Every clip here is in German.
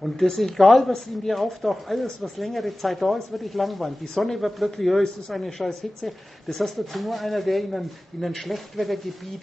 Und das ist egal, was in dir auftaucht, alles, was längere Zeit da ist, wird dich langweilen. Die Sonne wird plötzlich, ja, ist das eine scheiß Hitze. Das hast dazu nur einer, der in einem, in einem Schlechtwettergebiet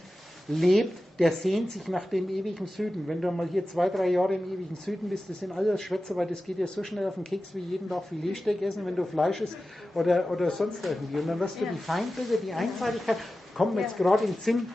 lebt, der sehnt sich nach dem ewigen Süden. Wenn du mal hier zwei, drei Jahre im ewigen Süden bist, das sind alles Schwätzer, weil das geht dir so schnell auf den Keks wie jeden Tag Filetsteak essen, wenn du Fleisch isst oder, oder sonst irgendwie. Und dann wirst du die Feindbilder, die Einseitigkeit, kommen jetzt gerade in Sinn,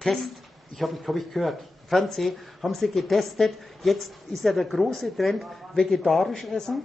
Test, ich habe hab ich gehört, Fernsehen, haben sie getestet. Jetzt ist ja der große Trend vegetarisch essen.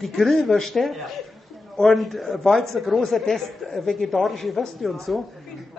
Die Grillwürste und äh, war jetzt ein großer Test äh, vegetarische Würste und so.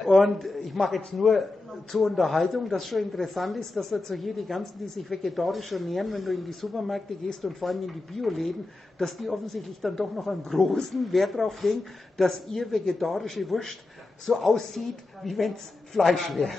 Und ich mache jetzt nur zur Unterhaltung, das schon interessant ist, dass also hier die ganzen, die sich vegetarisch ernähren, wenn du in die Supermärkte gehst und vor allem in die Bioläden, dass die offensichtlich dann doch noch einen großen Wert darauf legen, dass ihr vegetarische Wurst so aussieht, wie wenn es Fleisch wäre.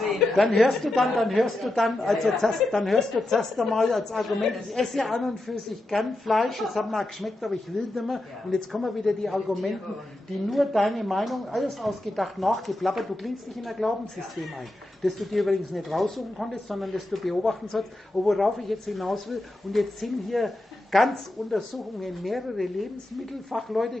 Dann hörst du dann, dann hörst du dann, also zuerst, dann hörst du zuerst einmal als Argument, ich esse ja an und für sich gern Fleisch, es hat mal geschmeckt, aber ich will nicht mehr. Und jetzt kommen wieder die Argumenten, die nur deine Meinung, alles ausgedacht, nachgeplappert, du klingst dich in ein Glaubenssystem ein, das du dir übrigens nicht raussuchen konntest, sondern das du beobachten sollst, worauf ich jetzt hinaus will. Und jetzt sind hier ganz Untersuchungen, mehrere Lebensmittelfachleute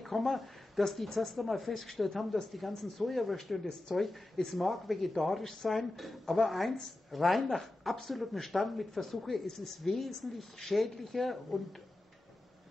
kommen, dass die zuerst einmal festgestellt haben, dass die ganzen Sojawürste und das Zeug, es mag vegetarisch sein, aber eins, rein nach absolutem Stand mit Versuche, es ist wesentlich schädlicher und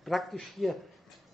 praktisch hier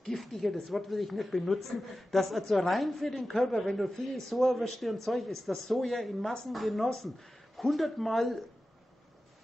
giftiger, das Wort will ich nicht benutzen, dass also rein für den Körper, wenn du viel Sojawürste und Zeug isst, das Soja in Massen genossen, hundertmal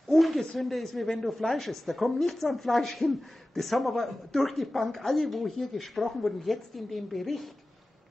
ungesünder ist, wie wenn du Fleisch isst. Da kommt nichts am Fleisch hin. Das haben aber durch die Bank alle, wo hier gesprochen wurden, jetzt in dem Bericht,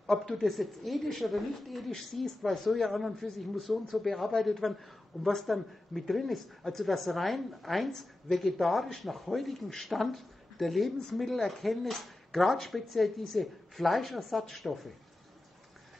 ob du das jetzt ethisch oder nicht ethisch siehst, weil Soja an und für sich muss so und so bearbeitet werden und was dann mit drin ist. Also das rein eins vegetarisch nach heutigem Stand der Lebensmittelerkenntnis, gerade speziell diese Fleischersatzstoffe,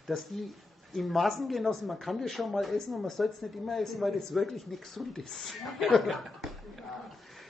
dass die in Maßen genossen, man kann das schon mal essen und man soll es nicht immer essen, weil das wirklich nicht gesund ist.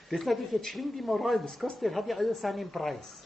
Das ist natürlich, jetzt schwingt die Moral, das kostet, hat ja alles seinen Preis.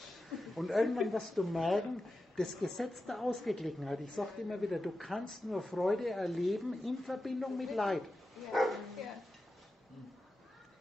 Und irgendwann wirst du merken, das Gesetz der Ausgeglichenheit, ich sage immer wieder, du kannst nur Freude erleben in Verbindung mit Leid.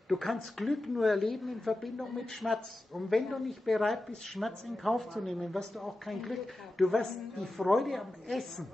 Du kannst Glück nur erleben in Verbindung mit Schmerz. Und wenn du nicht bereit bist, Schmerz in Kauf zu nehmen, wirst du auch kein Glück. Du wirst die Freude am Essen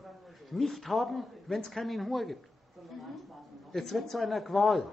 nicht haben, wenn es keinen Hunger gibt. Es wird zu einer Qual.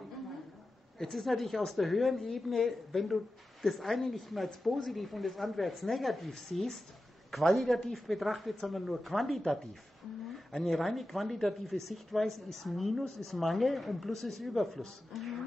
Jetzt ist natürlich aus der höheren Ebene, wenn du das eine nicht mehr als positiv und das andere als negativ siehst, qualitativ betrachtet, sondern nur quantitativ. Eine reine quantitative Sichtweise ist Minus, ist Mangel und Plus ist Überfluss.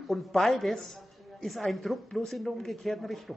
Und beides ist ein Druck bloß in der umgekehrten Richtung.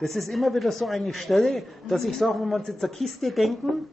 Das ist immer wieder so eine Stelle, dass ich sage, wenn wir uns jetzt eine Kiste denken,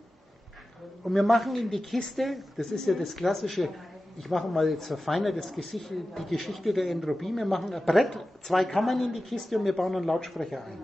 und wir machen in die Kiste, das ist ja das klassische, ich mache mal jetzt verfeinert das Gesicht, die Geschichte der Entropie, wir machen ein Brett, zwei Kammern in die Kiste und wir bauen einen Lautsprecher ein.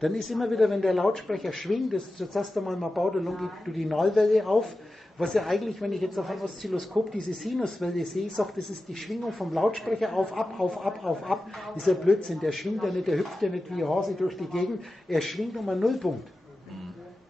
Dann ist immer wieder, wenn der Lautsprecher schwingt, das ist das erste Mal, man baut eine Longitudinalwelle auf, was ja eigentlich, wenn ich jetzt auf einem Oszilloskop diese Sinuswelle sehe, sagt, das ist die Schwingung vom Lautsprecher auf, ab, auf, ab, auf, ab. Dieser Blödsinn, der schwingt ja nicht, der hüpft ja nicht wie Hase durch die Gegend, er schwingt um einen Nullpunkt.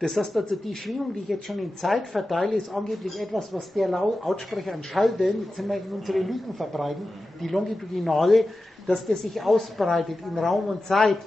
Das heißt also, die Schwingung, die ich jetzt schon in Zeit verteile, ist angeblich etwas, was der Lautsprecher an Schallwellen, jetzt sind wir in unsere Lügen verbreiten, die longitudinale, dass der sich ausbreitet in Raum und Zeit.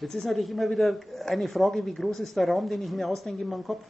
Jetzt ist natürlich immer wieder eine Frage, wie groß ist der Raum, den ich mir ausdenke in meinem Kopf?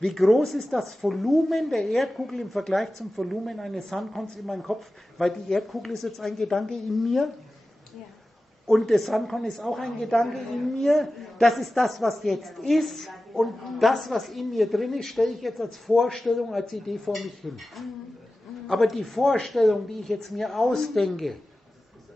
Wie groß ist das Volumen der Erdkugel im Vergleich zum Volumen eines Sandkorns in meinem Kopf? Weil die Erdkugel ist jetzt ein Gedanke in mir und das Ramkon ist auch ein Gedanke in mir. Das ist das, was jetzt ist. Und das, was in mir drin ist, stelle ich jetzt als Vorstellung, als Idee vor mich hin. Aber die Vorstellung, die ich jetzt mir ausdenke,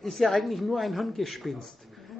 ist ja eigentlich nur ein Hirngespinst.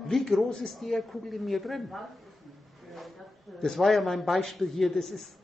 Wie groß ist die Kugel in mir drin? Das war ja mein Beispiel hier. Das ist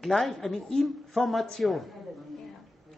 gleich eine Information.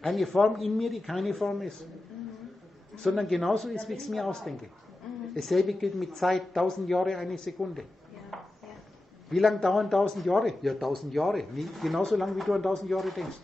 Eine Form in mir, die keine Form ist. Sondern genauso ist, wie ich es mir ausdenke. Dasselbe gilt mit Zeit, 1000 Jahre eine Sekunde. Wie lange dauern 1000 Jahre? Ja, 1000 Jahre. Genauso lang, wie du an 1000 Jahre denkst.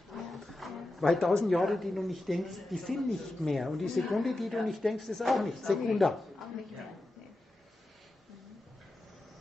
Weil 1000 Jahre, die du nicht denkst, die sind nicht mehr. Und die Sekunde, die du nicht denkst, ist auch nicht. Sekunda.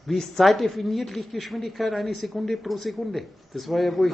Wie ist Zeit definiert? Lichtgeschwindigkeit eine Sekunde pro Sekunde. Das war ja, wo ich,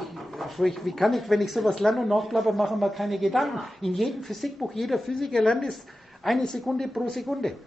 wo ich wie kann ich, wenn ich sowas lerne und nachklapper, machen wir keine Gedanken. In jedem Physikbuch, jeder Physiker lernt es eine Sekunde pro Sekunde.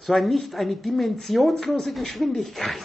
So ein nicht eine dimensionslose Geschwindigkeit.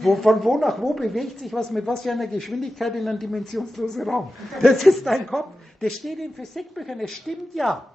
Wo, von wo nach wo bewegt sich was mit was für einer Geschwindigkeit in einem dimensionslosen Raum? Das ist dein Kopf. Das steht in Physikbüchern, es stimmt ja.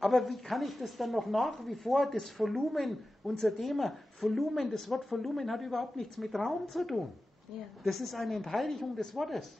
Aber wie kann ich das dann noch nach wie vor, das Volumen, unser Thema, Volumen, das Wort Volumen hat überhaupt nichts mit Raum zu tun. Das ist eine Entheiligung des Wortes.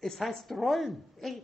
Es heißt Rollen. Ey,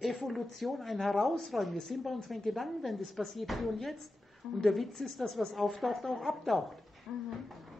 Evolution, ein Herausrollen. Wir sind bei unseren Gedanken, wenn das passiert hier und jetzt. Und der Witz ist, dass was auftaucht, auch abtaucht.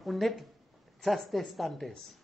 Und nicht das, das, dann das.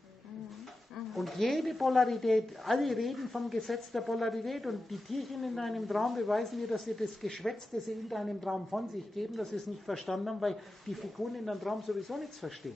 Und jede Polarität, alle reden vom Gesetz der Polarität und die Tierchen in deinem Traum beweisen dir, dass sie das Geschwätz, das sie in deinem Traum von sich geben, dass sie es nicht verstanden haben, weil die Figuren in deinem Traum sowieso nichts verstehen.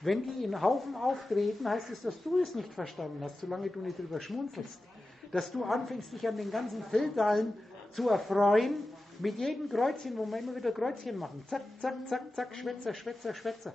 Wenn die in Haufen auftreten, heißt es, dass du es nicht verstanden hast, solange du nicht drüber schmunzelst. Dass du anfängst, dich an den ganzen Feldallen zu erfreuen, mit jedem Kreuzchen, wo wir immer wieder Kreuzchen machen. Zack, zack, zack, zack, Schwätzer, Schwätzer, Schwätzer.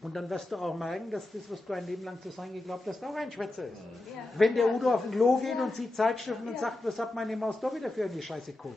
Und dann wirst du auch merken, dass das, was du ein Leben lang zu sein geglaubt hast, auch ein Schwätzer ist. Ja. Wenn der Udo auf den Klo geht und sieht Zeitschriften und sagt, was hat meine Maus da wieder für eine Scheiße geholt?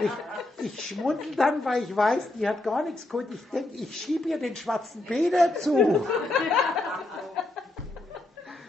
ich, ich schmunzel dann, weil ich weiß, die hat gar nichts geholt. Ich denke, ich schiebe ihr den schwarzen Peter zu.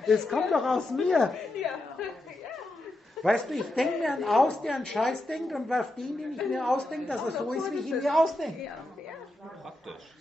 Das kommt doch aus mir. Weißt du, ich denke mir einen aus, der einen Scheiß denkt und werf den, den ich mir ausdenke, dass er so ist, wie ich ihn mir ausdenke. Praktisch.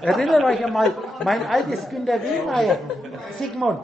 Erinnert euch einmal, mein altes Günter Wehmeier, Sigmund,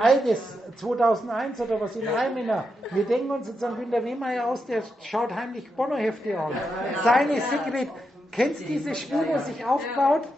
altes 2001 oder was in Almina. Wir denken uns jetzt an Günter Wehmeier aus, der schaut heimlich Bonohefte an. Seine Secret, kennst du dieses Spiel, wo sich aufbaut?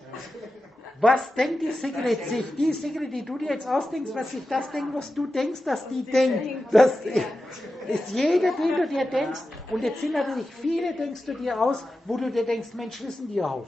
Was denkt die Sigrid sich? Die Sigrid, die du dir jetzt ausdenkst, was sich das denkt, was du denkst, dass die denkt. Das ist jede, die du dir denkst. Und jetzt sind natürlich viele, denkst du dir aus, wo du dir denkst, Mensch, wissen die auf.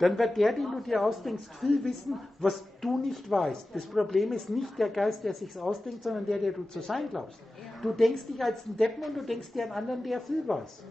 Dann wird der, den du dir ausdenkst, viel wissen, was du nicht weißt. Das Problem ist nicht der Geist, der sich ausdenkt, sondern der, der du zu sein glaubst. Du denkst dich als ein Deppen und du denkst dir einen anderen, der viel weiß.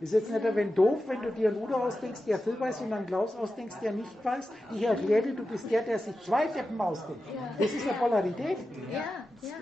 Ist jetzt nicht wenn doof, wenn du dir einen Udo ausdenkst, der viel weiß und einen Klaus ausdenkst, der nicht weiß. Ich erkläre dir, du bist der, der sich zwei Deppen ausdenkt. Das ist eine Polarität. Ja, ja.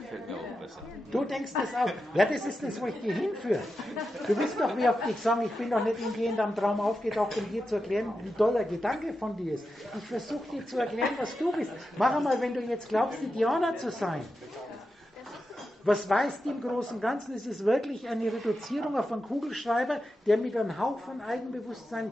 Du denkst das auch. Ja, das ist das, wo ich dir hinführe. Du wirst doch wie oft ich sage, ich bin doch nicht in deinem Traum aufgetaucht, um dir zu erklären, wie toller Gedanke von dir ist. Ich versuche dir zu erklären, was du bist. Mach einmal, wenn du jetzt glaubst, die Diana zu sein. Was weiß die im Großen und Ganzen? Es ist wirklich eine Reduzierung auf einen Kugelschreiber, der mit einem Hauch von Eigenbewusstsein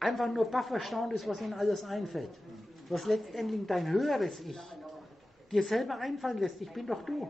einfach nur baff erstaunt ist, was ihnen alles einfällt. Was letztendlich dein höheres Ich dir selber einfallen lässt. Ich bin doch du.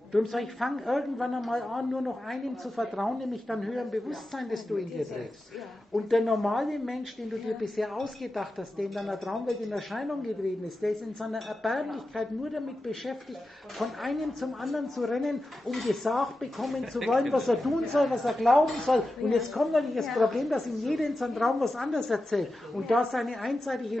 Darum sage ich, fang irgendwann einmal an, nur noch einem zu vertrauen, nämlich dann höherem Bewusstsein, das du in dir trägst. Und der normale Mensch, den du dir bisher ausgedacht hast, der in deiner Traumwelt in Erscheinung getreten ist, der ist in seiner Erbärmlichkeit nur damit beschäftigt, von einem zum anderen zu rennen, um gesagt bekommen zu wollen, was er tun soll, was er glauben soll. Und jetzt kommt natürlich das Problem, dass ihm jeder in seinem Traum was anderes erzählt. Und da seine einseitige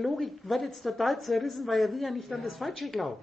Logik wird jetzt total zerrissen, weil er will ja nicht an das Falsche glauben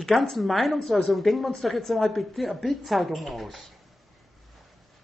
die ganzen Meinungsäußerungen, denken wir uns doch jetzt einmal Bildzeitung aus.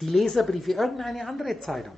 Die Leserbriefe, irgendeine andere Zeitung.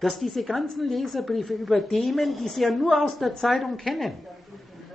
Dass diese ganzen Leserbriefe über Themen, die sie ja nur aus der Zeitung kennen,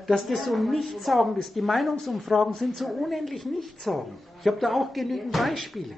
dass das so nichtssagend ist. Die Meinungsumfragen sind so unendlich nichtssagend. Ich habe da auch genügend Beispiele.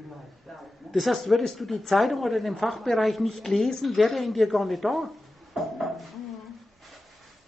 Das heißt, würdest du die Zeitung oder den Fachbereich nicht lesen, wäre er in dir gar nicht da.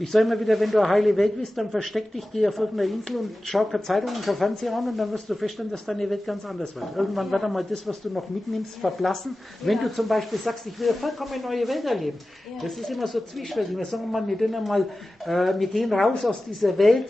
Ich sage immer wieder, wenn du eine heile Welt bist, dann versteck dich, geh auf irgendeine Insel und schau keine Zeitung und kein Fernseher an und dann wirst du feststellen, dass deine Welt ganz anders wird. Irgendwann wird einmal das, was du noch mitnimmst, verblassen. Wenn du zum Beispiel sagst, ich will eine vollkommen neue Welt erleben. Das ist immer so zwiespältig. Wir sagen mal, wir, gehen einmal, äh, wir gehen raus aus dieser Welt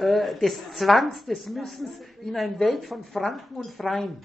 äh, des Zwangs, des Müssens in eine Welt von Franken und Freien.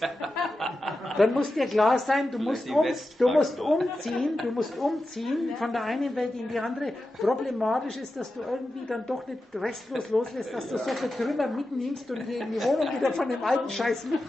Dann muss dir klar sein, du musst, um, du musst umziehen, du musst umziehen von der einen Welt in die andere. Problematisch ist, dass du irgendwie dann doch nicht restlos loslässt, dass du so viel Trümmer mitnimmst und hier in die Wohnung wieder von dem alten Scheiß mit.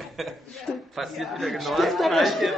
Passiert wieder genau das Gleiche.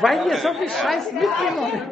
Weil wir so viel Scheiß mitgenommen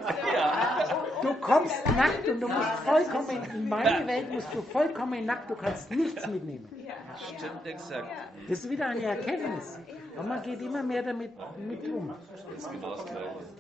Du kommst nackt und du musst vollkommen, in meine Welt musst du vollkommen nackt, du kannst nichts mitnehmen. Stimmt exakt. Das ist wieder eine Erkenntnis. Aber man geht immer mehr damit mit um.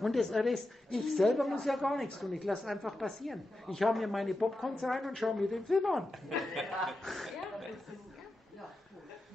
Und das ist, ich selber muss ja gar nichts tun. Ich lasse einfach passieren. Ich habe mir meine Popcorns rein und schaue mir den Film an.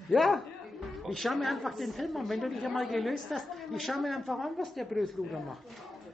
Ja, ich schaue mir einfach den Film an. Wenn du dich einmal gelöst hast, ich schaue mir einfach an, was der Brösluder macht.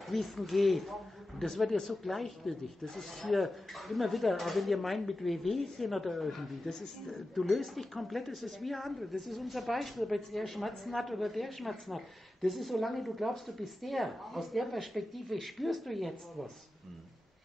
Wie es denn geht. Und das wird ja so gleichgültig. Das ist hier immer wieder, auch wenn ihr meint mit Wehwehchen oder irgendwie, das ist, du löst dich komplett, das ist wie andere. Das ist unser Beispiel, ob jetzt er Schmerzen hat oder der Schmerzen hat. Das ist, solange du glaubst, du bist der, aus der Perspektive spürst du jetzt was.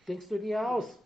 Denkst du dir aus.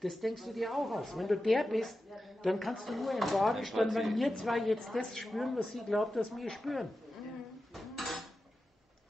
Das denkst du dir auch aus. Wenn du der bist, dann kannst du nur im Badisch, dann wenn wir zwei jetzt das spüren, was sie glaubt, dass wir spüren.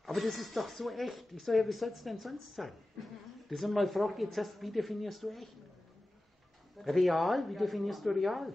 Aber das ist doch so echt. Ich sage ja, wie soll es denn sonst sein? Das einmal fragt jetzt erst, wie definierst du echt? Real, wie definierst du real?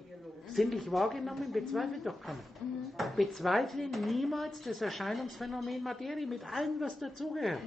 Sinnlich wahrgenommen, bezweifle doch keiner. Bezweifle niemals das Erscheinungsphänomen Materie mit allem, was dazugehört.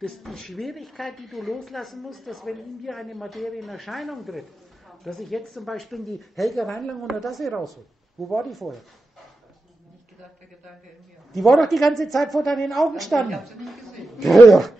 Das ist die Schwierigkeit, die du loslassen musst, dass wenn in dir eine Materie in Erscheinung tritt, dass ich jetzt zum Beispiel die Helga Reinlang unter das hier raushol. Wo war die vorher? Gedacht, der Gedanke in mir. Die war doch die ganze Zeit vor deinen Augen standen. Ich habe sie nicht gesehen.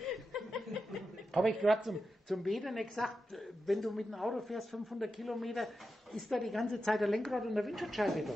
Habe ich gerade zum, zum Beten gesagt, wenn du mit dem Auto fährst, 500 Kilometer, ist da die ganze Zeit der Lenkrad und der Windschutzscheibe da.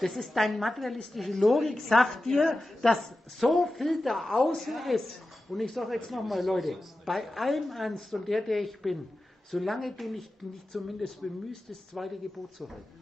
Das ist deine materialistische Logik, sagt dir, dass so viel da außen ist. Und ich sage jetzt nochmal, Leute, bei allem Ernst und der, der ich bin, solange du nicht, nicht zumindest bemühst, das zweite Gebot zu halten,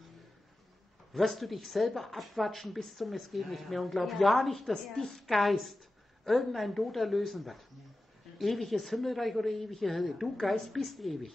wirst du dich selber abwatschen bis zum Es geht nicht mehr. Und glaub ja, ja nicht, dass ja. dich Geist irgendein Tod erlösen wird. Ewiges Himmelreich oder ewige Hölle. Du Geist bist ewig.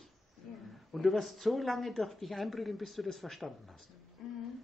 Und du wirst so lange durch dich einprügeln, bis du das verstanden hast. Mhm.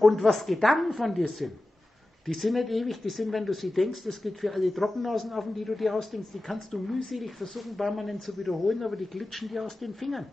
Und was Gedanken von dir sind, die sind nicht ewig, die sind, wenn du sie denkst, das gilt für alle Trockennasenaffen, die du dir ausdenkst, die kannst du mühselig versuchen, permanent zu wiederholen, aber die glitschen dir aus den Fingern.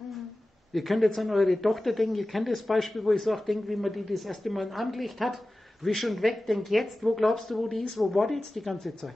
Mhm. Ihr könnt jetzt an eure Tochter denken, ihr kennt das Beispiel, wo ich sage, denkt, wie man die das erste Mal in Arm hat, wisch und weg, denk jetzt, wo glaubst du, wo die ist, wo war die jetzt die ganze Zeit?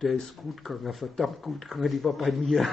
Der ist gut gegangen, verdammt gut gegangen, die war bei mir.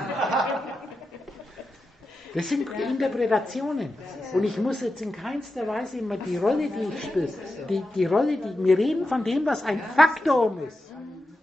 Das sind Interpretationen. Und ich muss jetzt in keinster Weise immer die Rolle, die ich spiele, die, die Rolle, die wir reden von dem, was ein Faktum ist.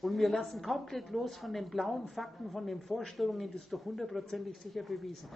Und wir lassen komplett los von den blauen Fakten, von den Vorstellungen, das ist doch hundertprozentig sicher bewiesen.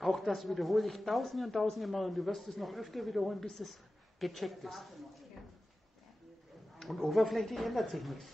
Auch das wiederhole ich tausende und tausende Mal und du wirst es noch öfter wiederholen, bis es gecheckt ist. Und oberflächlich ändert sich nichts.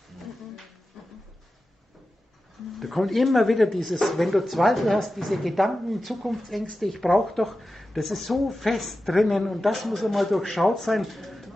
Da kommt immer wieder dieses, wenn du Zweifel hast, diese Gedanken, Zukunftsängste, ich brauche doch, das ist so fest drinnen und das muss einmal durchschaut sein.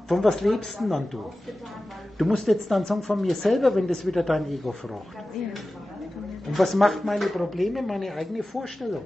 Von was lebst denn dann du? Du musst jetzt dann sagen, von mir selber, wenn das wieder dein Ego fragt. Und was macht meine Probleme? Meine eigene Vorstellung.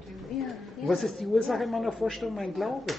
Und was ist die Ursache meiner Vorstellung? Mein Glaube.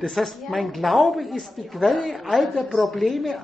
Das heißt, mein Glaube ist die Quelle all der Probleme.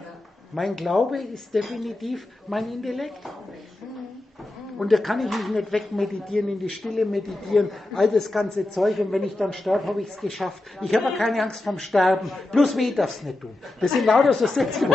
Mein Glaube ist definitiv mein Intellekt. Und da kann ich mich nicht wegmeditieren, in die Stille meditieren, all das ganze Zeug. Und wenn ich dann sterbe, habe ich es geschafft. Ich habe keine Angst vom Sterben. Bloß weh darf es nicht tun. Das sind lauter so Sätze.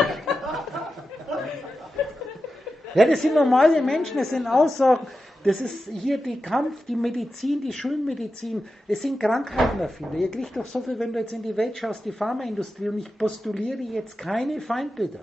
Ja, das sind normale Menschen, das sind Aussagen. Das ist hier die Kampf, die Medizin, die Schulmedizin. Es sind Krankheiten erfinder. Ihr kriegt doch so viel, wenn du jetzt in die Welt schaust, die Pharmaindustrie. Und ich postuliere jetzt keine Feindbilder,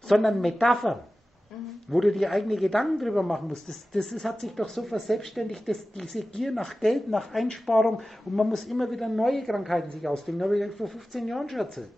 sondern Metaphern. Mhm. wo du dir eigene Gedanken drüber machen musst. Das, das, das hat sich doch so verselbstständigt, dass diese Gier nach Geld, nach Einsparung und man muss immer wieder neue Krankheiten sich ausdenken. Das habe ich vor 15 Jahren schon erzählt.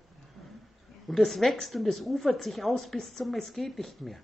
Und das wächst und das ufert sich aus bis zum Es geht nicht mehr.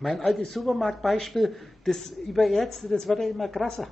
Mein altes Supermarktbeispiel, das über Ärzte, das wird ja immer krasser.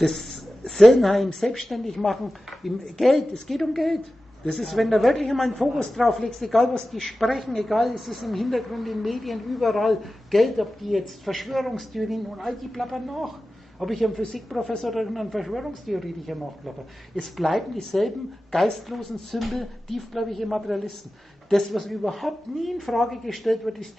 Das Sellenheim selbstständig machen, im Geld, es geht um Geld. Das ist, wenn du wirklich einmal einen Fokus drauf legst, egal was die sprechen, egal ist es im Hintergrund, in Medien, überall, Geld, ob die jetzt Verschwörungstheorien und all die plappern nach. Ob ich einen Physikprofessor oder einen Verschwörungstheoretiker nachklapper. Es bleiben dieselben geistlosen Sümpel, tiefgläubige Materialisten. Das, was überhaupt nie in Frage gestellt wird, ist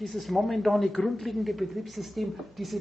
dieses momentane grundlegende Betriebssystem, diese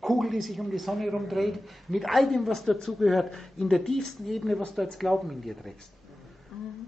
Kugel, die sich um die Sonne herumdreht, mit all dem, was dazugehört, in der tiefsten Ebene, was du als Glauben in dir trägst.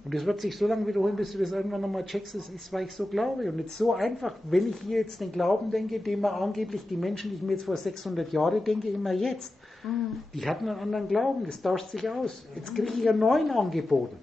Und das wird sich so lange wiederholen, bis du das irgendwann nochmal checkst, das ist, weil ich so glaube. Und jetzt so einfach, wenn ich hier jetzt den Glauben denke, den man angeblich die Menschen, die ich mir jetzt vor 600 Jahren denke, immer jetzt. Mhm. Die hatten einen anderen Glauben, das tauscht sich aus. Jetzt kriege ich einen neuen angeboten.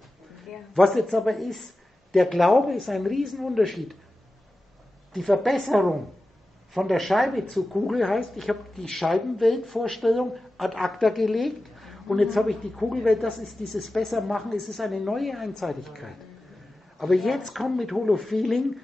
Was jetzt aber ist, der Glaube ist ein Riesenunterschied. Die Verbesserung von der Scheibe zur Kugel heißt, ich habe die Scheibenweltvorstellung ad acta gelegt und jetzt habe ich die Kugelwelt, das ist dieses Bessermachen, es ist eine neue Einseitigkeit. Aber jetzt kommt mit Holofeeling,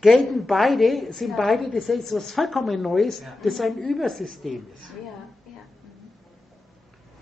gelten beide, sind beide, das ist was vollkommen Neues, das ein Übersystem ist.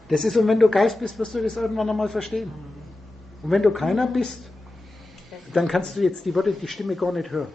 Das ist, und wenn du Geist bist, wirst du das irgendwann einmal verstehen. Und wenn du keiner bist, dann kannst du jetzt die Worte, die Stimme gar nicht hören.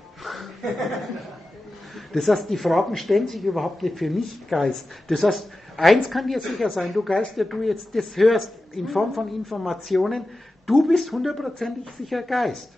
Das heißt, die Fragen stellen sich überhaupt nicht für Nicht-Geist. Das heißt, eins kann dir sicher sein, du Geist, der du jetzt das hörst in Form von Informationen, du bist hundertprozentig sicher Geist.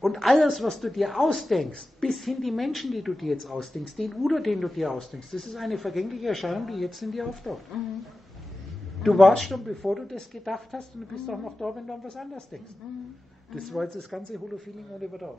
Und alles, was du dir ausdenkst, bis hin die Menschen, die du dir jetzt ausdenkst, den Udo, den du dir ausdenkst, das ist eine vergängliche Erscheinung, die jetzt in dir auftaucht. Mhm. Du warst schon, bevor du das gedacht hast, und du bist auch noch da, wenn du an was anderes denkst. Das war jetzt das ganze Holo-Feeling ohne Bedarf.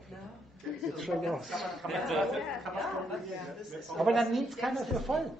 Jetzt schau ich aus. Aber dann nimmt es keiner für voll.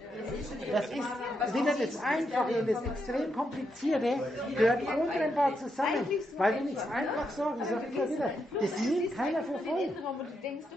Das ist wieder das Einfache und das extrem Komplizierte gehört untrennbar zusammen. Weil wenn ich es einfach sage, ich sage immer wieder, das nimmt keiner für voll.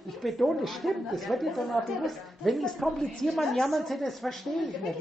Ich betone, es stimmt, das wird dir dann auch bewusst. Wenn ich es kompliziert, man jammert sie, das verstehe ich nicht.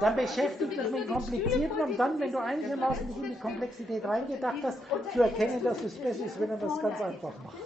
Dann beschäftigt mich mit Komplizierten und dann, wenn du einigermaßen nicht in die Komplexität reingedacht hast, zu erkennen, dass es besser ist, wenn er das ganz einfach macht.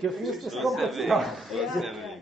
Gefäß des Komplex. Ja,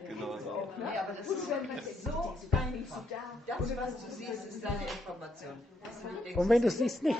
genau so. Ja, aber das ist so. Das, was du siehst, ist deine Information. Und wenn du siehst, nicht.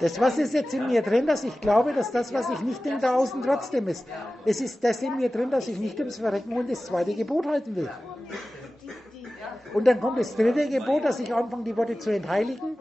Das, was ist jetzt in mir drin, dass ich glaube, dass das, was ich nicht denke, da außen trotzdem ist. Es ist das in mir drin, dass ich nicht ums Verrecken und das zweite Gebot halten will. Und dann kommt das dritte Gebot, dass ich anfange, die Worte zu entheiligen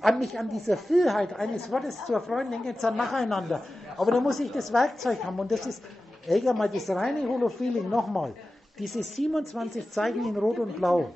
an mich an dieser Vielheit eines Wortes zu erfreuen, denke jetzt an nacheinander. Aber da muss ich das Werkzeug haben und das ist, Eger mal, das reine Holo-Feeling, nochmal. Diese 27 Zeichen in Rot und Blau,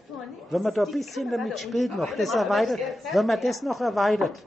wenn man da ein bisschen damit spielt noch, das erweitert, wenn man das noch erweitert,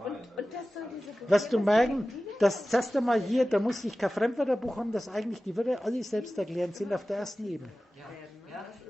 wirst du merken, dass zuerst einmal hier, da muss ich kein Fremdwörterbuch haben, dass eigentlich die Wörter alle selbst erklären sind auf der ersten Ebene.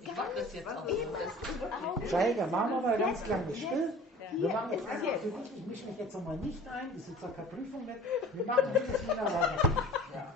Ich mach das jetzt auch. Zeiger, machen wir mal ganz kleines Spiel. Wir machen jetzt einfach für dich, ich mische mich jetzt nochmal nicht ein, das ist jetzt auch keine Prüfung mehr. Wir machen dieses Mineral. Ja.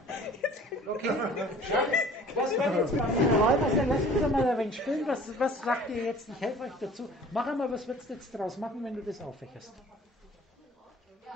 Okay, was wird jetzt beim Mineralwasser? Lass uns mal ein wenig spielen. Was, was sagt ihr jetzt? Ich helfe euch dazu. Mach einmal, was würdest du jetzt draus machen, wenn du das aufwächerst?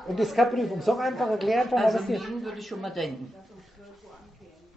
Und das ist keine Prüfung. Sag einfach, erklär einfach mal, also was dir... würde ich schon mal denken.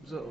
So.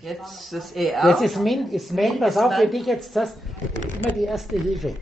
Jetzt das ER. Das ist Min, ist Min, pass auf, für dich jetzt das immer die erste Hilfe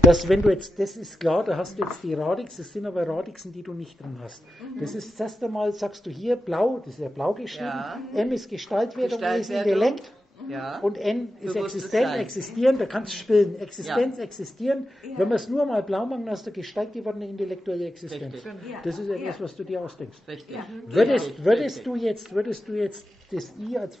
dass wenn du jetzt, das ist klar, da hast du jetzt die Radix, das sind aber Radixen, die du nicht drin hast. Mhm. Das ist das erste Mal, sagst du hier blau, das ist ja blau geschrieben, ja. M ist Gestaltwertung, E ist Intellekt. Ja. Und N ist Existenz, existieren, da kannst du spielen. Existenz, ja. existieren. Wenn man es nur mal blau machen, hast du gestalt gewordene intellektuelle Existenz. Richtig. Das ist etwas, was du dir ausdenkst. Richtig. Würdest, würdest, du jetzt, würdest du jetzt das I als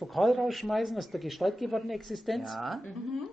Vokal rausschmeißen aus der Gestalt gewordene Existenz, ja.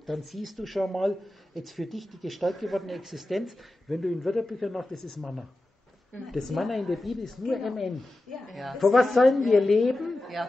dann siehst du schon mal, jetzt für dich die Gestalt gewordene Existenz, wenn du in Wörterbüchern nach, das ist Manna. Das Manna in der Bibel ist nur genau. MN. Ja. Vor was sollen wir leben? Ja,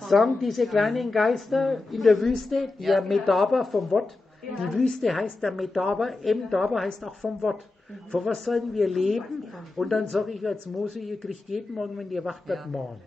Sagen diese kleinen Geister in der Wüste, die ja, Medaba vom Wort. Die Wüste heißt der Medaba, M Daba heißt auch vom Wort. Vor was sollen wir leben? Und dann sage ich als Mose, ihr kriegt jeden Morgen, wenn ihr wacht werdet, morgen.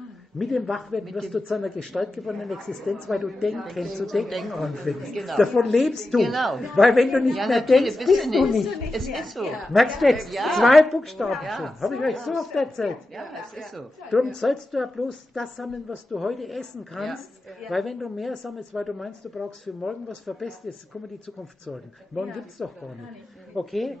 Mit dem Wachwerden mit wirst du zu einer gestaltgewonnenen Existenz, weil du denken, zu denken anfängst. Genau. Davon lebst du. Genau. Weil wenn du nicht ja, mehr denkst, bist du nicht. Es ist so. Merkst du jetzt? Ja. Zwei Buchstaben ja. schon. Habe ich euch so oft erzählt. Ja, es ist so. Darum sollst du ja bloß das sammeln, was du heute essen kannst. Weil wenn du mehr sammelst, weil du meinst, du brauchst für morgen was Verbessertes, kann man die Zukunft sorgen. Morgen gibt es doch gar nicht. Okay?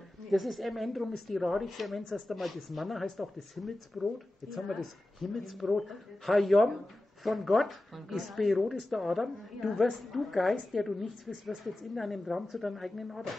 Das ist MN, drum ist die Radix MN, heißt einmal das Manna, heißt auch das Himmelsbrot. Jetzt haben wir das Himmelsbrot. Hayom von Gott ist Berot, ist der Adam. Du wirst, du Geist, der du nichts wirst, wirst jetzt in deinem Traum zu deinem eigenen Adam.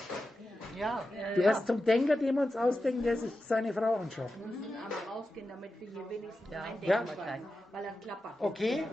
Ja, du wirst zum Denker, dem wir uns ausdenken, der sich seine Frau anschaut. Wir müssen aber rausgehen, damit wir hier wenigstens ja. eindenken ja. weil er klappert. Okay,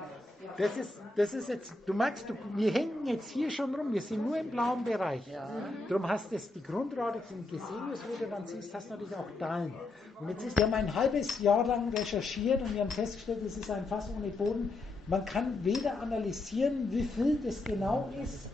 das ist, das ist jetzt, du magst, du, wir hängen jetzt hier schon rum, wir sind nur im blauen Bereich. Ja. Darum hast du die Grundrate im Gesenius, wo du dann siehst, hast du natürlich auch Dahlen. Und jetzt ist, wir haben ein halbes Jahr lang recherchiert und wir haben festgestellt, es ist ein Fass ohne Boden. Man kann weder analysieren, wie viel das genau ist,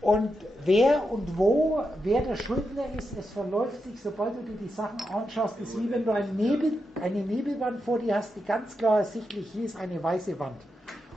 Und wer und wo, wer der Schuldner ist, es verläuft sich, sobald du dir die Sachen anschaust, ist wie wenn du ein Nebel, eine Nebelwand vor dir hast, die ganz klar ersichtlich hier ist eine weiße Wand.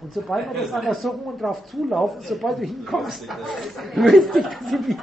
Und sobald wir das untersuchen und drauf zulaufen, sobald du hinkommst, löst sich das in die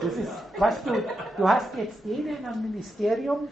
das ist, was du, du hast jetzt den in einem Ministerium,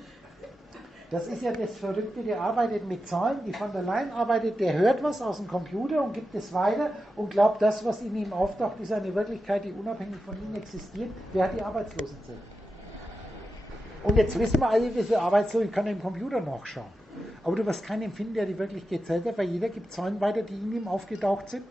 das ist ja das Verrückte, der arbeitet mit Zahlen, die von der Leyen arbeitet, der hört was aus dem Computer und gibt es weiter und glaubt, das, was in ihm auftaucht, ist eine Wirklichkeit, die unabhängig von ihm existiert. Wer hat die Arbeitslosenzeit? Und jetzt wissen wir alle, wie viele Arbeitslose, ich kann im Computer nachschauen. Aber du wirst keinen finden, der die wirklich gezählt hat, weil jeder gibt Zahlen weiter, die in ihm aufgetaucht sind.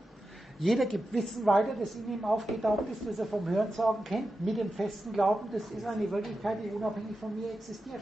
Jeder gibt Wissen weiter, das in ihm aufgetaucht ist, das er vom Hörensagen kennt, mit dem festen Glauben, das ist eine Wirklichkeit, die unabhängig von mir existiert.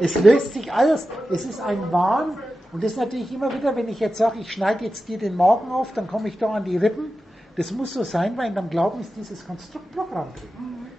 Es löst sich alles. Es ist ein Wahn. Und das ist natürlich immer wieder, wenn ich jetzt sage, ich schneide jetzt dir den Magen auf, dann komme ich da an die Rippen. Das muss so sein, weil in deinem Glauben ist dieses Konstruktprogramm drin.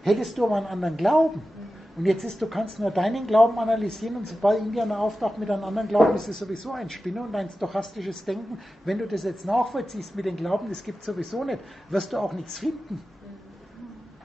Hättest du aber einen anderen Glauben, und jetzt ist, du kannst nur deinen Glauben analysieren und sobald Indianer auftaucht mit einem anderen Glauben, ist es sowieso ein Spinner und ein stochastisches Denken. Wenn du das jetzt nachvollziehst mit den Glauben, das gibt es sowieso nicht, wirst du auch nichts finden.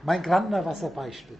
Mein Grandner Wasserbeispiel.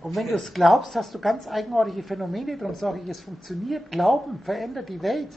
Und wenn du es glaubst, hast du ganz eigenartige Phänomene, darum sage ich, es funktioniert. Glauben verändert die Welt.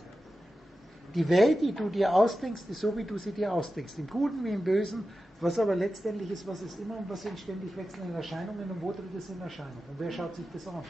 Die Welt, die du dir ausdenkst, ist so, wie du sie dir ausdenkst. Im Guten wie im Bösen was aber letztendlich ist, was ist immer und was sind ständig wechselnde Erscheinungen und wo tritt es in Erscheinung? Und wer schaut sich das an?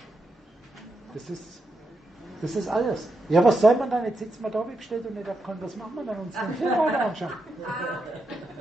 Das ist, das ist alles. Ja, was soll man dann? Jetzt sitzt man da weggestellt und nicht abkommen, was machen wir dann? Uns den Film anschauen.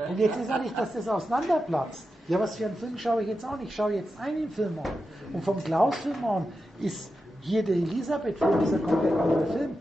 Und jetzt ist ja nicht, dass das auseinanderplatzt. Ja, was für einen Film schaue ich jetzt an? Ich schaue jetzt einen Film an. Und vom Klaus-Film an ist hier der Elisabeth-Film, dieser komplett andere Film.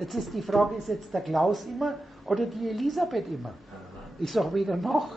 Jetzt ist die Frage, ist jetzt der Klaus immer oder die Elisabeth immer? Ich sage weder noch.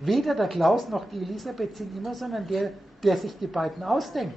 Weder der Klaus noch die Elisabeth sind immer, sondern der, der sich die beiden ausdenkt.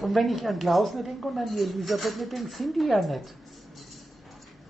Und wenn ich an Klaus nicht denke und an die Elisabeth nicht denke, sind die ja nicht.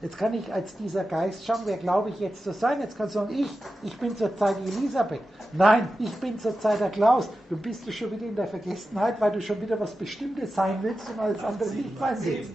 Jetzt kann ich als dieser Geist schauen, wer glaube ich jetzt zu sein? Jetzt kannst du sagen, ich, ich bin zur Zeit die Elisabeth. Nein, ich bin zur Zeit der Klaus. Du bist du schon wieder in der Vergessenheit, weil du schon wieder was Bestimmtes sein willst und alles andere nicht sein willst.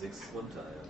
Sechs runter, ja.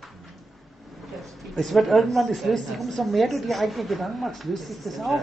Es wird irgendwann, es löst sich, umso mehr du dir eigene Gedanken machst, löst sich das auf.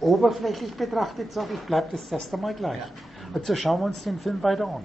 Oberflächlich betrachtet sage ich, bleibt das erst einmal gleich. Und so schauen wir uns den Film weiter an.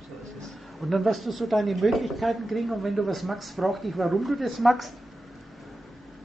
Und dann wirst du so deine Möglichkeiten kriegen und wenn du was magst, frag dich, warum du das magst.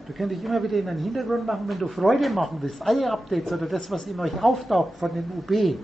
Du könnt dich immer wieder in den Hintergrund machen, wenn du Freude machen willst, alle Updates oder das, was in euch auftaucht von den UB,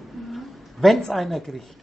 wenn es einer kriegt.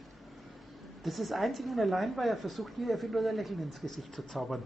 Das ist einzig und allein, weil er versucht, dir eventuell ein Lächeln ins Gesicht zu zaubern.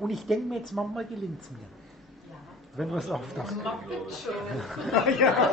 Und ich denke mir jetzt, manchmal gelingt es mir. Ja. Wenn was auftaucht. ja.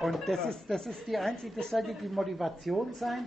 Und das ist, das ist die einzige, das sollte die Motivation sein.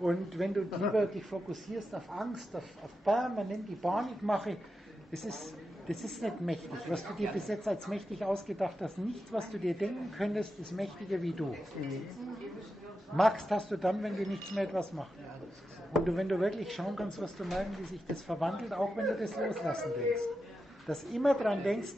Und wenn du lieber dich fokussierst auf Angst, auf, auf permanent die Panikmache, das ist, das ist nicht mächtig. Was du dir bis jetzt als mächtig ausgedacht hast, nichts, was du dir denken könntest, ist mächtiger wie du. Macht hast du dann, wenn wir nichts mehr etwas machen. Und du, wenn du wirklich schauen kannst, was du merken, wie sich das verwandelt, auch wenn du das loslassen willst. Dass immer dran denkst,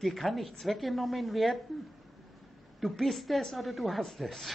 dir kann nichts weggenommen werden, du bist es oder du hast es.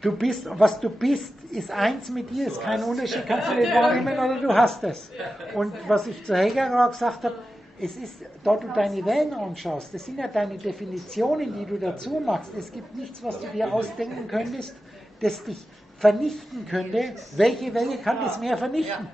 Du bist, was du bist, ist eins mit dir, ist kein Unterschied, kannst du nicht wahrnehmen oder du hast es. Und was ich zu Heger gesagt habe, es ist, da du deine Wellen anschaust, das sind ja deine Definitionen, die du dazu machst. Es gibt nichts, was du dir ausdenken könntest, das dich vernichten könnte. Welche Welle kann das Meer vernichten?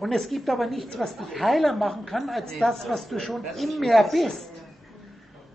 Und es gibt aber nichts, was dich heiler machen kann, als das, was du schon im Meer bist.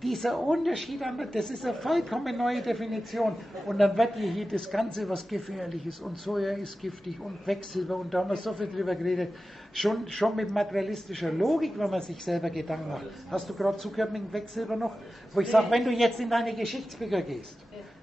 Dieser Unterschied, das ist eine vollkommen neue Definition. Und dann wird hier das Ganze, was gefährlich ist, und Soja ist giftig und Quecksilber, und da haben wir so viel drüber geredet, schon, schon mit materialistischer Logik, wenn man sich selber Gedanken macht. Hast du gerade zugehört mit dem Quecksilber noch? Wo ich sage, wenn du jetzt in deine Geschichtsbücher gehst,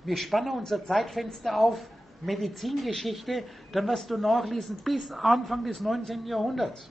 wir spannen unser Zeitfenster auf, Medizingeschichte, dann wirst du nachlesen bis Anfang des 19. Jahrhunderts.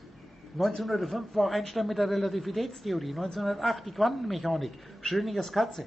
1905 war Einstein mit der Relativitätstheorie, 1908 die Quantenmechanik, Schrödingers Katze.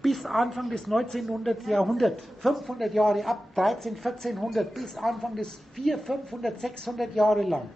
Bis Anfang des 19. Jahrhunderts, 500 Jahre ab 13, 1400 bis Anfang des 400, 500, 600 Jahre lang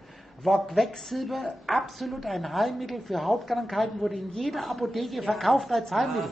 war Quecksilber absolut ein Heilmittel für Hautkrankheiten, wurde in jeder Apotheke verkauft als Heilmittel.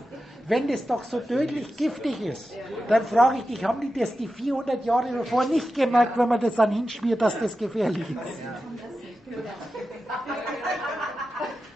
Wenn das doch so tödlich giftig ist, dann frage ich dich, haben die das die 400 Jahre davor nicht gemerkt, wenn man das dann hinschmiert, dass das gefährlich ist?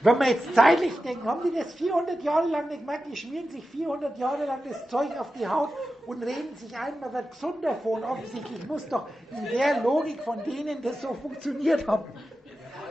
Wenn wir jetzt zeitlich denken, haben die das 400 Jahre lang nicht gemerkt, die schmieren sich 400 Jahre lang das Zeug auf die Haut und reden sich ein, man wird gesund davon. Offensichtlich muss doch in der Logik von denen das so funktioniert haben.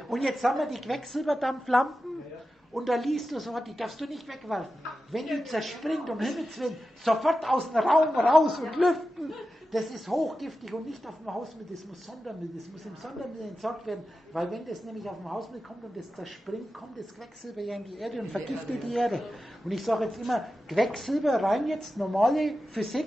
Und jetzt haben wir die Quecksilberdampflampen und da liest du sofort, die darfst du nicht wegwerfen. Wenn die zerspringt, um Himmels Willen, sofort aus dem Raum raus und lüften das ist hochgiftig und nicht auf dem Hausmittel, das muss Sondermittel, das muss im Sondermittel entsorgt werden, weil wenn das nämlich auf dem Hausmittel kommt und das zerspringt, kommt das Quecksilber ja in die Erde und vergiftet die Erde. Und ich sage jetzt immer, Quecksilber rein jetzt, normale Physik,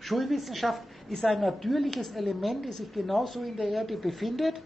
Schulwissenschaft, ist ein natürliches Element, das sich genauso in der Erde befindet.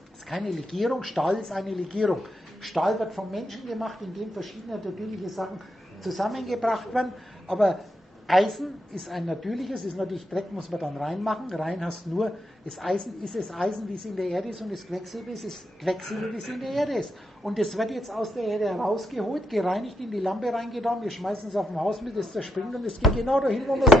Das ist keine Legierung, Stahl ist eine Legierung. Stahl wird vom Menschen gemacht, indem verschiedene natürliche Sachen zusammengebracht werden. Aber Eisen ist ein natürliches, ist natürlich Dreck, muss man dann reinmachen. Rein hast nur, das Eisen ist es Eisen, wie es in der Erde ist, und das Quecksilber ist es Quecksilber, wie es in der Erde ist. Und das wird jetzt aus der Erde herausgeholt, gereinigt, in die Lampe reingetan, wir schmeißen es auf dem Haus mit, das zerspringt und es geht genau dahin, wo man es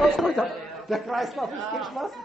rausgeholt hat. Der Kreislauf ist geschlossen.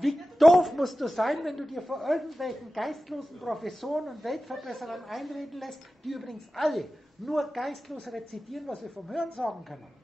Wie doof musst du sein, wenn du dir vor irgendwelchen geistlosen Professoren und Weltverbesserern einreden lässt, die übrigens alle nur geistlos rezitieren, was wir vom Hören sagen können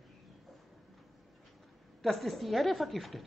dass das die Erde vergiftet.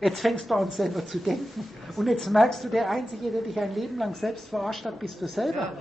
Jetzt fängst du an, selber zu denken. Und jetzt merkst du, der Einzige, der dich ein Leben lang selbst verarscht hat, bist du selber.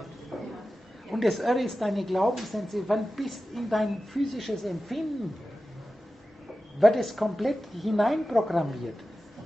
Und das Irre ist deine Glaubenssense. Wann bist in dein physisches Empfinden? Wird es komplett hineinprogrammiert?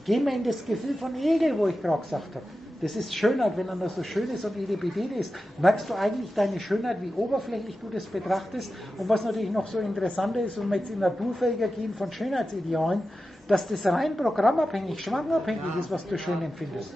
Gehen wir in das Gefühl von Egel, wo ich gerade gesagt habe. Das ist Schönheit, wenn einer so schön ist und edipidede ist. Merkst du eigentlich deine Schönheit, wie oberflächlich du das betrachtest? Und was natürlich noch so interessanter ist, wenn wir jetzt in Naturvölker gehen von Schönheitsidealen, dass das rein programmabhängig, schwangabhängig ist, was du schön empfindest.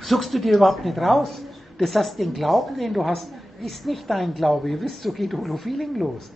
Suchst du dir überhaupt nicht raus? Das heißt, den Glauben, den du hast, ist nicht dein Glaube. Ihr wisst, so geht Holo-Feeling los.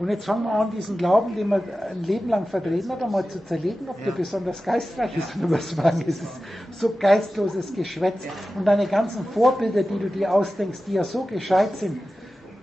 Und jetzt fangen wir an, diesen Glauben, den man ein Leben lang vertreten hat, einmal zu zerlegen, ob ja. der besonders geistreich ist oder was man ist. So geistloses Geschwätz. Und deine ganzen Vorbilder, die du dir ausdenkst, die ja so gescheit sind,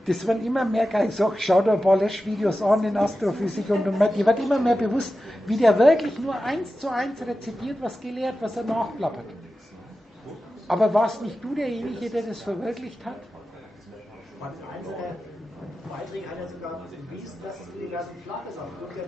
das werden immer mehr geil. So, schau dir ein paar Lash-Videos an in Astrophysik und dir wird immer mehr bewusst, wie der wirklich nur eins zu eins rezitiert, was gelehrt, was er nachplappert. Aber warst nicht du derjenige, der das verwirklicht hat? Beiträgen hat er sogar bewiesen, dass das Universum flach ist.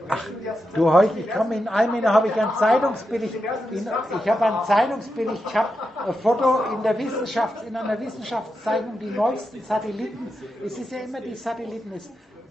Ach, du Heuch, ich komme in einem Jahr habe ich einen Zeitungsbericht, in, ich habe einen Zeitungsbericht, ich habe ein Foto in der Wissenschaft, in einer Wissenschaftszeitung, die neuesten Satelliten, es ist ja immer die Satelliten,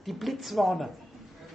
die Blitzwarner,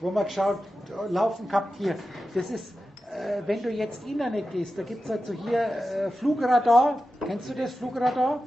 wo man geschaut, laufen gehabt hier, das ist, äh, wenn du jetzt Internet gehst, da gibt es also hier äh, Flugradar, kennst du das Flugradar?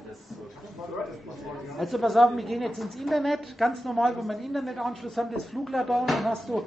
Also pass auf, wir gehen jetzt ins Internet, ganz normal, wenn wir einen Internetanschluss haben, das Flugradar, dann hast du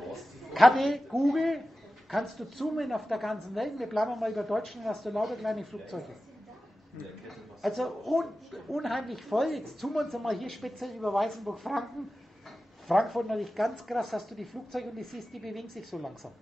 Karte, Google, kannst du zoomen auf der ganzen Welt, wir bleiben mal über Deutschland, hast du lauter kleine Flugzeuge. Also un unheimlich voll, jetzt zoomen wir uns einmal hier speziell über Weißenburg-Franken. Frankfurt natürlich ganz krass, hast du die Flugzeuge und die siehst, die bewegen sich so langsam.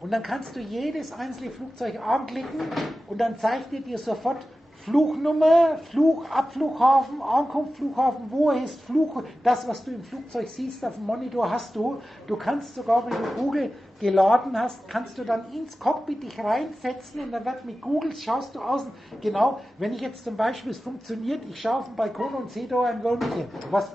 Und dann kannst du jedes einzelne Flugzeug anklicken und dann zeigt dir sofort, Flugnummer, Flug, Abflughafen, Ankunft, Flughafen, wo ist Flug, das, was du im Flugzeug siehst auf dem Monitor, hast du. Du kannst sogar, wenn du Google geladen hast, kannst du dann ins Cockpit dich reinsetzen und dann wird mit Google, schaust du außen, genau, wenn ich jetzt zum Beispiel, es funktioniert, ich schaue auf den Balkon und sehe da ein Würmchen, was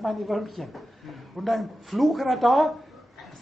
meine Würmchen. Und dann Flugradar,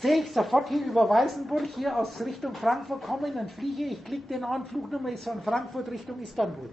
sehe ich sofort hier über Weißenburg, hier aus Richtung Frankfurt kommen, dann fliege ich, klicke den an, Flugnummer ist von Frankfurt Richtung Istanbul.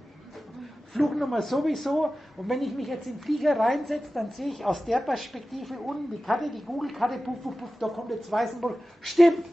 Flugnummer sowieso. Und wenn ich mich jetzt in den Flieger reinsetze, dann sehe ich aus der Perspektive unten die Karte, die Google-Karte, puff, puff, puff, da kommt jetzt Weißenburg. Stimmt!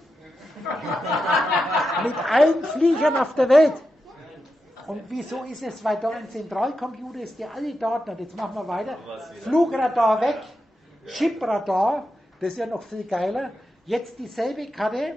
Mit allen Fliegern auf der Welt. Und wieso ist es? Weil da ein Zentralcomputer ist, der alle Daten hat. Jetzt machen wir weiter. Flugradar weg, Chipradar, das ist ja noch viel geiler. Jetzt dieselbe Karte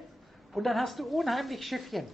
und dann hast du unheimlich Schiffchen.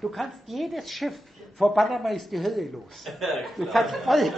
Du kannst jedes Schiff vor Panama ist die Hölle los. Du kannst voll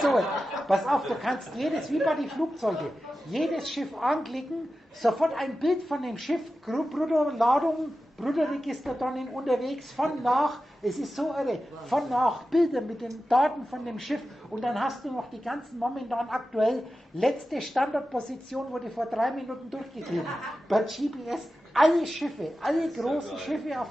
so, pass auf, du kannst jedes, wie bei den Flugzeugen, jedes Schiff anklicken, sofort ein Bild von dem Schiff, Bruttoladung, Bruttoregister dann in unterwegs, von nach, es ist so irre, von nach, Bilder mit den Daten von dem Schiff und dann hast du noch die ganzen momentan aktuell, letzte Standortposition wurde vor drei Minuten durchgegeben, bei GPS, alle Schiffe, alle großen Schiffe auf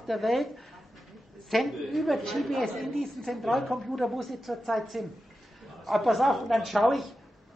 der Welt senden über GPS in diesen Zentralcomputer, wo sie zurzeit sind. Aber pass auf, und dann schaue ich,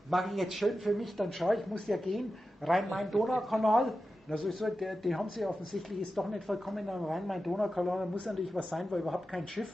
mache ich jetzt schön für mich, dann schaue ich, muss ja gehen, Rhein-Main-Donau-Kanal, also so, der, den haben sie offensichtlich, ist doch nicht vollkommen am Rhein-Main-Donau-Kanal, da muss natürlich was sein, weil überhaupt kein Schiff.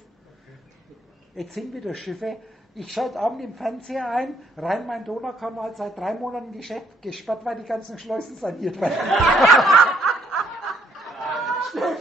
Jetzt sind wieder Schiffe. Ich schalte abend im Fernseher ein, Rhein-Main-Donau-Kanal seit drei Monaten gesperrt, weil die ganzen Schleusen saniert werden. jetzt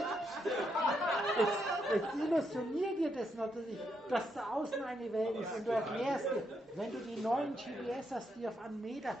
illustriert dir das natürlich, dass da außen eine Welt ist und du erklärst dir, wenn du die neuen GPS hast, die auf einen Meter,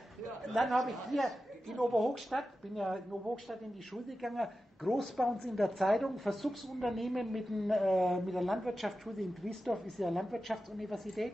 dann habe ich hier in Oberhochstadt, bin ja in Oberhochstadt in die Schule gegangen, groß bei uns in der Zeitung, Versuchsunternehmen mit, den, äh, mit der Landwirtschaftsschule in Triesdorf, ist ja Landwirtschaftsuniversität,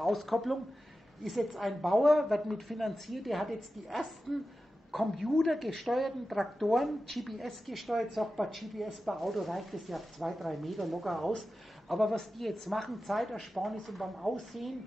Auskopplung, ist jetzt ein Bauer, wird mit finanziert, der hat jetzt die ersten computergesteuerten Traktoren, GPS gesteuert, sagt bei GPS bei Auto reicht es ja zwei, drei Meter locker aus. Aber was die jetzt machen, Zeitersparnis und beim Aussehen,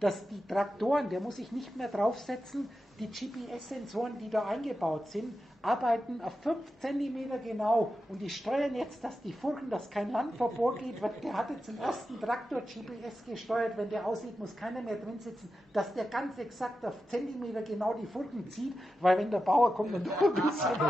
dass die Traktoren, der muss sich nicht mehr draufsetzen, die GPS-Sensoren, die da eingebaut sind, arbeiten auf 5 cm genau und die steuern jetzt, dass die Furchen, dass kein Landverbot geht, weil der hat jetzt im ersten Traktor GPS gesteuert, wenn der aussieht, muss keiner mehr drin sitzen, dass der ganz exakt auf Zentimeter genau die Furchen zieht, weil wenn der Bauer kommt, dann doch ein bisschen.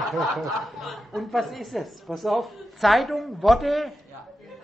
Und was ist es? Pass auf, Zeitung, Worte,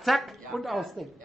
zack und ausdenken.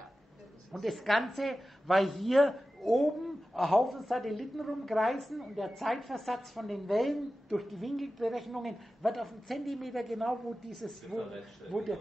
Und das Ganze, weil hier oben ein Haufen Satelliten rumkreisen und der Zeitversatz von den Wellen durch die Winkelberechnungen wird auf einen Zentimeter genau, wo dieses, wo, wo der,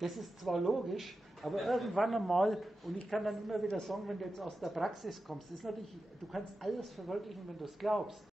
das ist zwar logisch, aber irgendwann einmal, und ich kann dann immer wieder sagen, wenn du jetzt aus der Praxis kommst, ist natürlich, du kannst alles verwirklichen, wenn du es glaubst.